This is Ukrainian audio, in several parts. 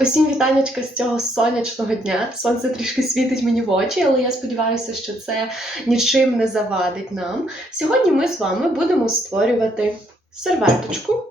Усім вітаннячка з цього сонячного дня. Сонце трішки світить мені в очі, але я сподіваюся, що це нічим не завадить нам. Сьогодні ми з вами будемо створювати серветочку,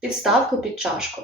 підставку під чашку.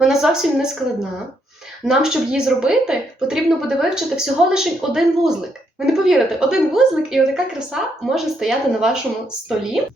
Вона зовсім не складна. Нам, щоб її зробити, потрібно буде вивчити всього лише один вузлик. Ви не повірите, один вузлик і отака краса може стояти на вашому столі.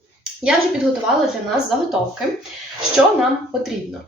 Я вже підготувала для нас заготовки, що нам потрібно.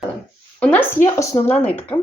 У нас є основна нитка.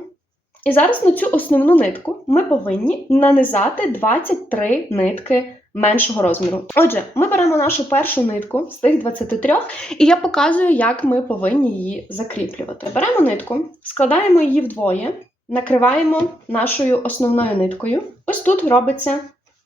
І зараз на цю основну нитку ми повинні нанизати 23 нитки меншого розміру. Отже, ми беремо нашу першу нитку з тих 23, і я показую, як ми повинні її закріплювати. Беремо нитку, складаємо її вдвоє, накриваємо нашою основною ниткою. Ось тут робиться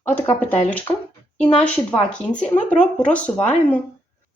отака петелючка. І наші два кінці ми просуваємо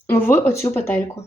в оцю петельку.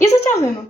І затягуємо.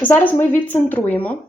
Зараз ми відцентруємо.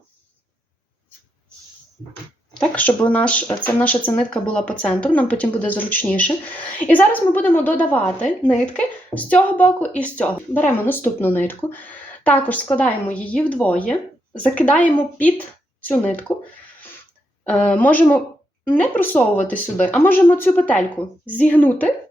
Так, щоб наш, це, наша ця нитка була по центру, нам потім буде зручніше. І зараз ми будемо додавати нитки з цього боку і з цього. Беремо наступну нитку, також складаємо її вдвоє, закидаємо під цю нитку. Е, Можемо не просовувати сюди, а можемо цю петельку зігнути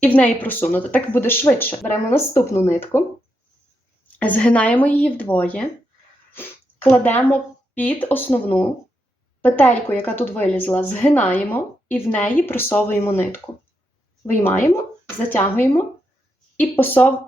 і в неї просунути. Так буде швидше. Беремо наступну нитку. Згинаємо її вдвоє, кладемо під основну петельку, яка тут вилізла, згинаємо і в неї просовуємо нитку. Виймаємо, затягуємо і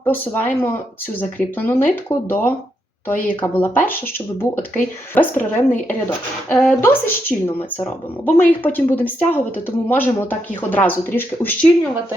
посуваємо цю закріплену нитку до тої, яка була перша, щоб був такий безперервний рядок. Е, досить щільно ми це робимо, бо ми їх потім будемо стягувати, тому можемо так їх одразу трішки ущільнювати.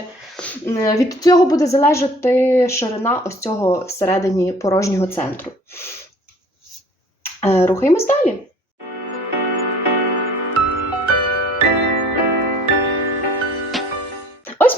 Е, від цього буде залежати ширина ось цього всередині порожнього центру. Е, рухаємось далі.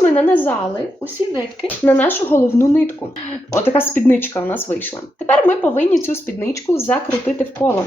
Ми нанизали усі нитки на нашу головну нитку. Отака спідничка в нас вийшла. Тепер ми повинні цю спідничку закрутити в коло.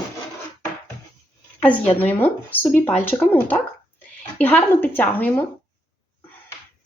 А з'єднуємо собі пальчиками, отак. І гарно підтягуємо,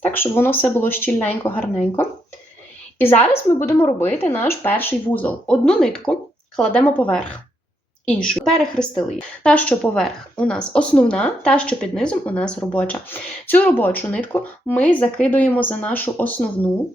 так, щоб воно все було щільненько, гарненько. І зараз ми будемо робити наш перший вузол. Одну нитку кладемо поверх, іншу перехрестили її. Та, що поверх у нас основна, та, що під низом у нас робоча. Цю робочу нитку ми закидуємо за нашу основну.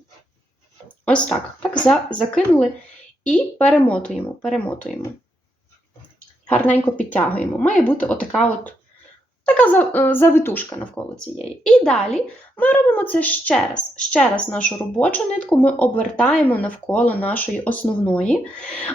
Ось так. Так, за, закинули і перемотуємо. перемотуємо. Гарненько підтягуємо. Має бути отака от така завитушка навколо цієї. І далі ми робимо це ще раз. Ще раз нашу робочу нитку ми обвертаємо навколо нашої основної,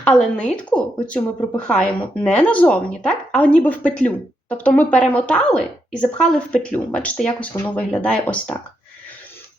але нитку оцю ми пропихаємо не назовні, так? а ніби в петлю. Тобто ми перемотали і запхали в петлю. Бачите, якось воно виглядає ось так.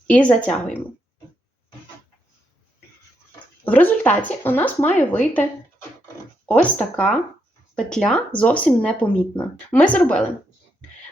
І затягуємо. В результаті у нас має вийти ось така петля зовсім непомітна. Ми зробили.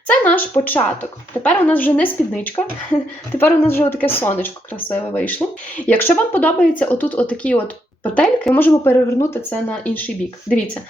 Це наш початок. Тепер у нас вже не спідничка, тепер у нас вже таке сонечко красиве вийшло. Якщо вам подобається отут отакі от петельки, ми можемо перевернути це на інший бік. Дивіться,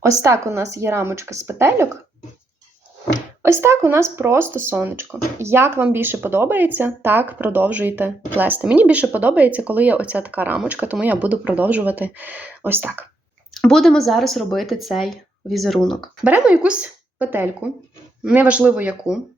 ось так у нас є рамочка з петельок. Ось так у нас просто сонечко. Як вам більше подобається, так продовжуйте плести. Мені більше подобається, коли є оця така рамочка, тому я буду продовжувати ось так. Будемо зараз робити цей візерунок. Беремо якусь петельку, неважливо яку.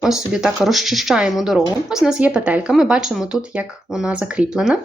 Ось собі так розчищаємо дорогу. Ось у нас є петелька, ми бачимо тут, як вона закріплена.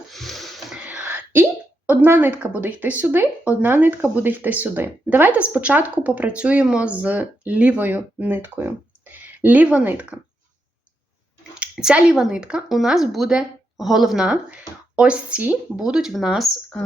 І одна нитка буде йти сюди, одна нитка буде йти сюди. Давайте спочатку попрацюємо з лівою ниткою. Ліва нитка. Ця ліва нитка у нас буде головна. Ось ці будуть в нас е,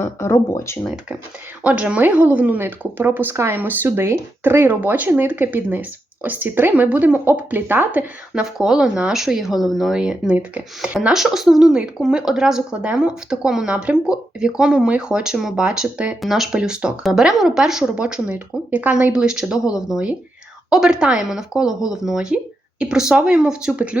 робочі нитки. Отже, ми головну нитку пропускаємо сюди, три робочі нитки під низ. Ось ці три ми будемо обплітати навколо нашої головної нитки. Нашу основну нитку ми одразу кладемо в такому напрямку, в якому ми хочемо бачити наш пелюсток. Беремо першу робочу нитку, яка найближче до головної, обертаємо навколо головної. І просовуємо в цю петлю,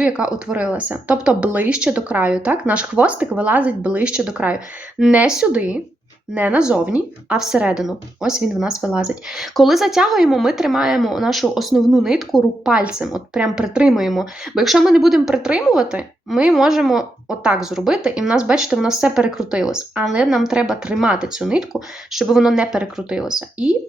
яка утворилася. Тобто ближче до краю. так? Наш хвостик вилазить ближче до краю. Не сюди, не назовні, а всередину. Ось він в нас вилазить. Коли затягуємо, ми тримаємо нашу основну нитку пальцем, от прям притримуємо. Бо якщо ми не будемо притримувати, ми можемо отак зробити, і в нас, бачите, в нас все перекрутилось. Але нам треба тримати цю нитку, щоб воно не перекрутилося. І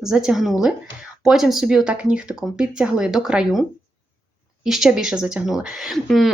затягнули. Потім собі отак нігтиком підтягли до краю. І ще більше затягнули.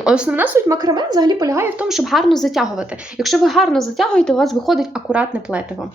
Основна суть макраме взагалі полягає в тому, щоб гарно затягувати. Якщо ви гарно затягуєте, у вас виходить акуратне плетиво.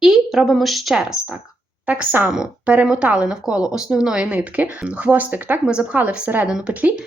І робимо ще раз так. Так само перемотали навколо основної нитки, хвостик, так, ми запхали всередину петлі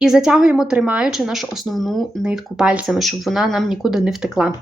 і затягуємо, тримаючи нашу основну нитку пальцями, щоб вона нам нікуди не втекла.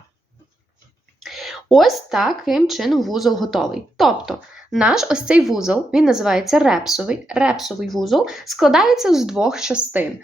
Ось таким чином вузол готовий. Тобто, наш ось цей вузол, він називається репсовий. Репсовий вузол складається з двох частин.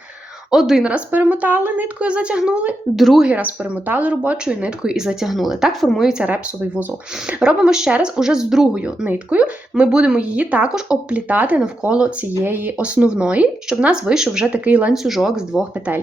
Один раз перемотали ниткою, затягнули, другий раз перемотали робочою ниткою і затягнули. Так формується репсовий вузол. Робимо ще раз уже з другою ниткою. Ми будемо її також обплітати навколо цієї основної, щоб в нас вийшов вже такий ланцюжок з двох петель.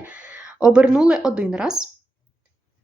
Обернули один раз,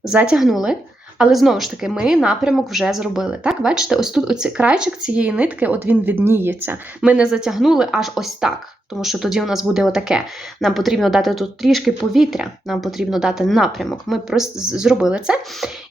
затягнули. Але знову ж таки, ми напрямок вже зробили. Так, бачите, ось тут оці, крайчик цієї нитки, от він відніється. Ми не затягнули аж ось так, тому що тоді у нас буде отаке. Нам потрібно дати тут трішки повітря, нам потрібно дати напрямок. Ми просто зробили це.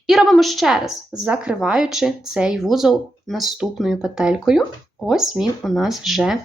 І робимо ще раз, закриваючи цей вузол наступною петелькою. Ось він у нас вже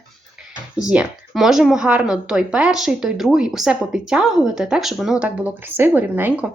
є. Можемо гарно той перший, той другий, усе попідтягувати, так, щоб воно так було красиво, рівненько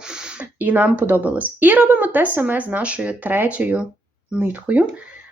і нам подобалось. І робимо те саме з нашою третьою ниткою.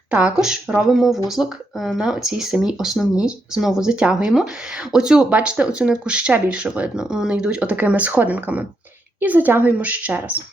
Також робимо вузлик е, на цій самій основній, знову затягуємо. Оцю, бачите, оцю нитку ще більше видно. Вони йдуть отакими сходинками. І затягуємо ще раз.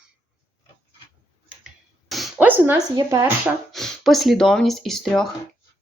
Ось у нас є перша послідовність із трьох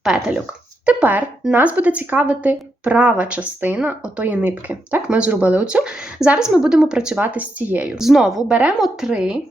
петельок. Тепер нас буде цікавити права частина отої нитки. Так, ми зробили оцю. Зараз ми будемо працювати з цією. Знову беремо три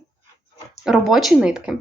робочі нитки.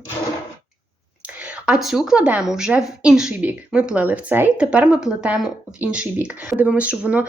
А цю кладемо вже в інший бік. Ми плели в цей, тепер ми плетемо в інший бік. Подивимося, щоб воно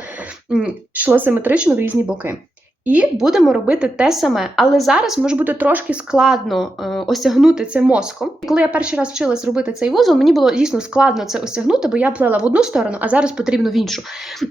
йшло симетрично в різні боки. І будемо робити те саме. Але зараз може бути трошки складно е, осягнути це мозком. Коли я перший раз вчилась робити цей вузол, мені було дійсно складно це осягнути, бо я плела в одну сторону, а зараз потрібно в іншу.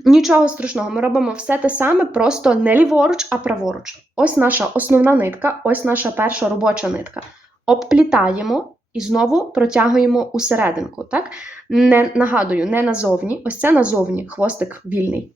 Нічого страшного, ми робимо все те саме, просто не ліворуч, а праворуч. Ось наша основна нитка, ось наша перша робоча нитка. Обплітаємо і знову протягуємо усерединку. Так? Не нагадую, не назовні. Ось це назовні, хвостик вільний.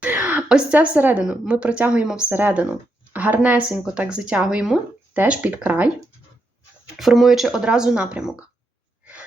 Ось це всередину. Ми протягуємо всередину. Гарнесенько так затягуємо, теж під край, формуючи одразу напрямок.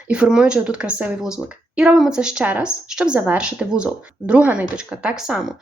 І формуючи тут красивий вузлик. І робимо це ще раз, щоб завершити вузол. Друга ниточка так само.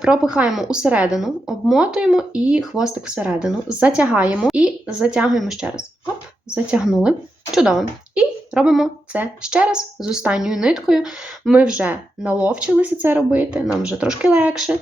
Пропихаємо усередину, обмотуємо і хвостик всередину, затягаємо і затягуємо ще раз. Оп, затягнули. Чудово. І робимо це ще раз з останньою ниткою. Ми вже наловчилися це робити, нам вже трошки легше.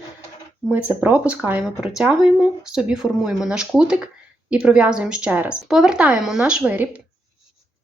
Ми це пропускаємо, протягуємо, собі формуємо наш кутик і пров'язуємо ще раз. Повертаємо наш виріб.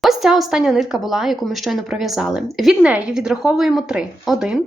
Ось ця остання нитка була, яку ми щойно пров'язали. Від неї відраховуємо три: один,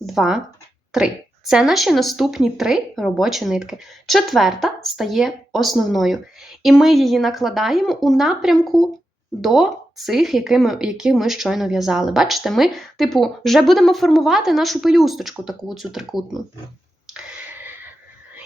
два, три. Це наші наступні три робочі нитки. Четверта стає основною. І ми її накладаємо у напрямку до цих, які ми, які ми щойно в'язали. Бачите, ми, типу, вже будемо формувати нашу пелюсточку, таку цю трикутну.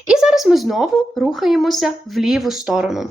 І зараз ми знову рухаємося в ліву сторону.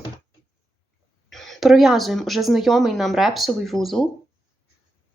Пров'язуємо вже знайомий нам репсовий вузол.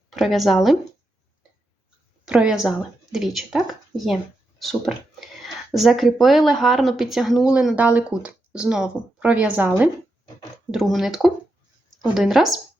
Пров'язали. Пров'язали. Двічі, так? Є. Супер. Закріпили, гарно підтягнули, надали кут. Знову пров'язали другу нитку. Один раз.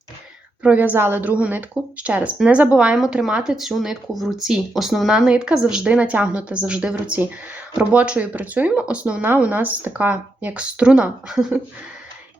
Пров'язали другу нитку. Ще раз. Не забуваємо тримати цю нитку в руці. Основна нитка завжди натягнута, завжди в руці. Робочою працюємо. Основна у нас така, як струна.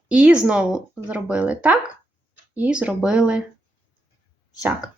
І знову зробили так. І зробили сяк.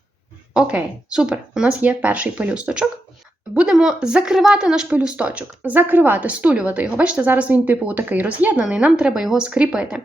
Окей, супер. У нас є перший пелюсточок. Будемо закривати наш пелюсточок, закривати, стулювати його. Бачите, зараз він, типу, такий роз'єднаний, нам треба його скріпити.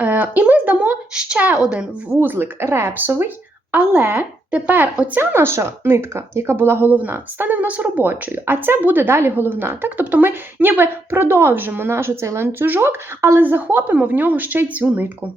Е, і ми здамо ще один вузлик репсовий, але тепер оця наша нитка, яка була головна, стане в нас робочою, а ця буде далі головна. Так? Тобто ми ніби продовжимо наш цей ланцюжок, але захопимо в нього ще й цю нитку.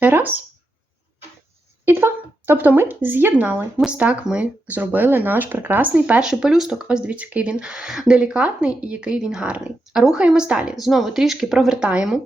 Раз. І два. Тобто ми з'єднали. Ось так ми зробили наш прекрасний перший пелюсток. Ось дивіться, який він делікатний і який він гарний. Рухаємось далі. Знову трішки провертаємо.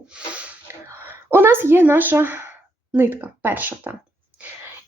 У нас є наша нитка, перша та.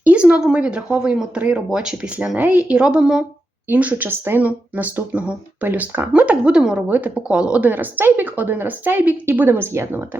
І знову ми відраховуємо три робочі після неї і робимо іншу частину наступного пелюстка. Ми так будемо робити по колу. Один раз цей бік, один раз цей бік, і будемо з'єднувати.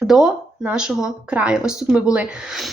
До нашого краю. Ось тут ми були,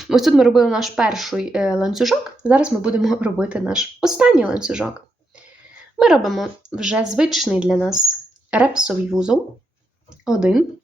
ось тут ми робили наш перший е, ланцюжок. Зараз ми будемо робити наш останній ланцюжок. Ми робимо вже звичний для нас репсовий вузол. Один.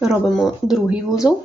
Робимо другий вузол.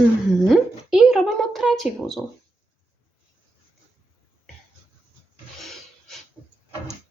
Угу. І робимо третій вузол.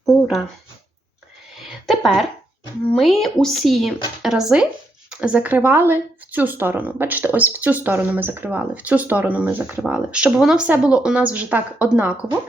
Ура! Тепер ми усі рази закривали в цю сторону. Бачите, ось в цю сторону ми закривали, в цю сторону ми закривали. Щоб воно все було у нас вже так однаково,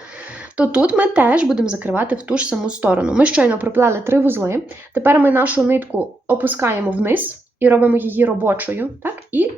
то тут ми теж будемо закривати в ту ж саму сторону. Ми щойно проплели три вузли. Тепер ми нашу нитку опускаємо вниз і робимо її робочою. Так? І,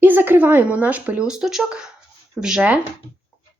і закриваємо наш пелюсточок вже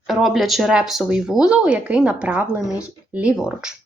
роблячи репсовий вузол, який направлений ліворуч.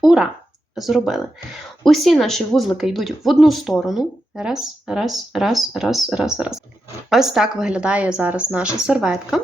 Ура! Зробили. Усі наші вузлики йдуть в одну сторону. Раз, раз, раз, раз, раз, раз. Ось так виглядає зараз наша серветка.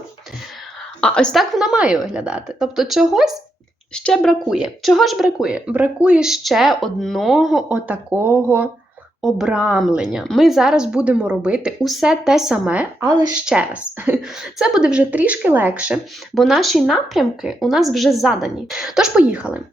А ось так вона має виглядати. Тобто, чогось ще бракує. Чого ж бракує? Бракує ще одного отакого обрамлення. Ми зараз будемо робити усе те саме, але ще раз. Це буде вже трішки легше, бо наші напрямки у нас вже задані. Тож, поїхали.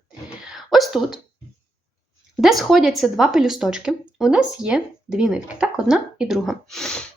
Ось тут, де сходяться два пелюсточки, у нас є дві нитки, так, одна і друга.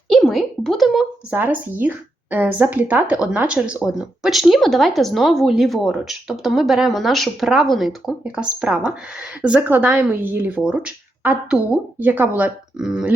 І ми будемо зараз їх е, заплітати одна через одну. Почнімо, давайте знову ліворуч. Тобто ми беремо нашу праву нитку, яка справа, закладаємо її ліворуч, а ту, яка була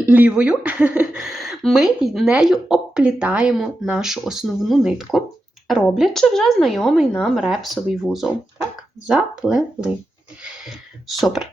лівою, ми нею обплітаємо нашу основну нитку, роблячи вже знайомий нам репсовий вузол. Так, заплели. Супер.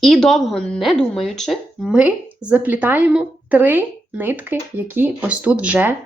І довго не думаючи, ми заплітаємо три нитки, які ось тут вже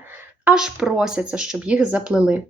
аж просяться, щоб їх заплели.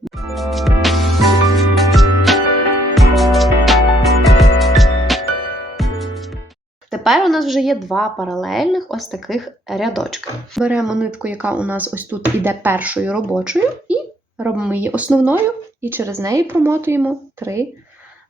Тепер у нас вже є два паралельних ось таких рядочки. Беремо нитку, яка у нас ось тут іде першою робочою, і робимо її основною, і через неї промотуємо три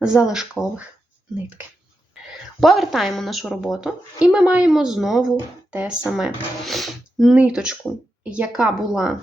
залишкових нитки. Повертаємо нашу роботу, і ми маємо знову те саме ниточку, яка була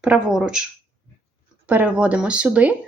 праворуч, переводимо сюди,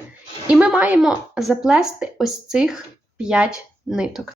і ми маємо заплести ось цих 5 ниток.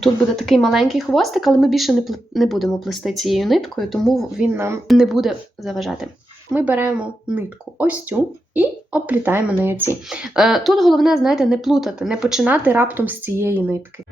Тут буде такий маленький хвостик, але ми більше не, пл- не будемо плести цією ниткою, тому він нам не буде заважати. Ми беремо нитку ось цю і оплітаємо нею ці. Е, тут головне, знаєте, не плутати, не починати раптом з цієї нитки.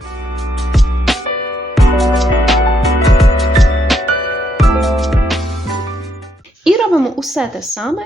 І робимо усе те саме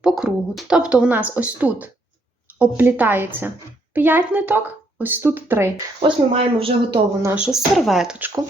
по кругу. Тобто, у нас ось тут оплітається 5 ниток, ось тут 3. Ось ми маємо вже готову нашу серветочку.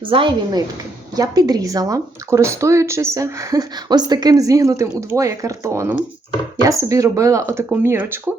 Зайві нитки я підрізала, користуючись ось таким зігнутим удвоє картоном. Я собі робила отаку мірочку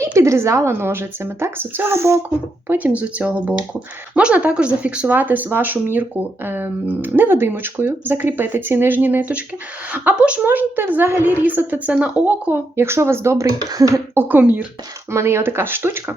і підрізала ножицями. Так, з цього боку, потім з цього боку. Можна також зафіксувати вашу мірку ем, невидимочкою, закріпити ці нижні ниточки. Або ж можете взагалі різати це на око, якщо у вас добрий окомір. У мене є отака штучка.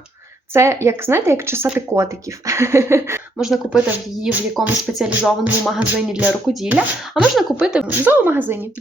Це, як знаєте, як чесати котиків. можна купити її в якомусь спеціалізованому магазині для рукоділля, а можна купити в зоомагазині.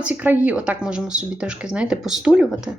Оці краї, отак можемо собі трошки, знаєте, постулювати,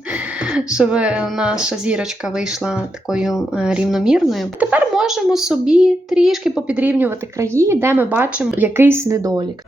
щоб наша зірочка вийшла такою е, рівномірною. Тепер можемо собі трішки попідрівнювати краї, де ми бачимо якийсь недолік.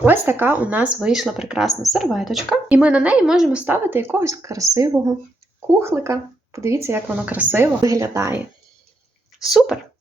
Ось така у нас вийшла прекрасна серветочка, і ми на неї можемо ставити якогось красивого кухлика. Подивіться, як воно красиво виглядає. Супер!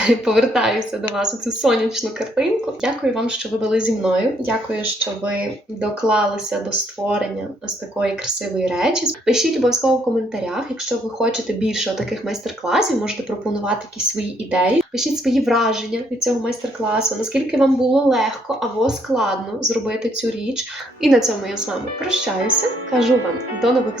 Повертаюся до вас у цю сонячну картинку. Дякую вам, що ви були зі мною. Дякую, що ви доклалися до створення ось такої красивої речі. Пишіть обов'язково в коментарях, якщо ви хочете більше таких майстер-класів, можете пропонувати якісь свої ідеї. Пишіть свої враження від цього майстер-класу, наскільки вам було легко або складно зробити цю річ. І на цьому я з вами прощаюся. Кажу вам до нових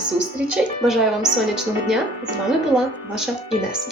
зустрічей. Бажаю вам сонячного дня. З вами була ваша Інеса.